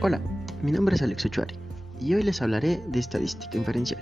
Hola, mi nombre es Alex Ochuari y hoy les hablaré de estadística inferencial.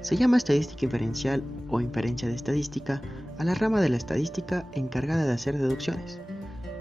Se llama estadística inferencial o inferencia de estadística a la rama de la estadística encargada de hacer deducciones,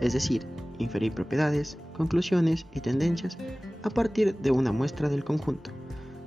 es decir, inferir propiedades, conclusiones y tendencias a partir de una muestra del conjunto.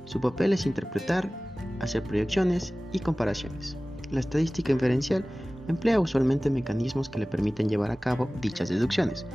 Su papel es interpretar, hacer proyecciones y comparaciones. La estadística inferencial emplea usualmente mecanismos que le permiten llevar a cabo dichas deducciones,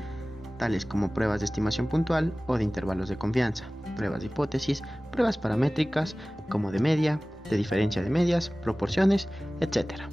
tales como pruebas de estimación puntual o de intervalos de confianza, pruebas de hipótesis, pruebas paramétricas como de media, de diferencia de medias, proporciones, etc.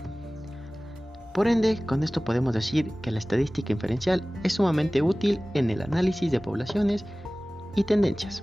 Por ende, con esto podemos decir que la estadística inferencial es sumamente útil en el análisis de poblaciones y tendencias,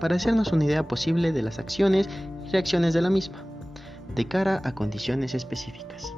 para hacernos una idea posible de las acciones y reacciones de la misma, de cara a condiciones específicas.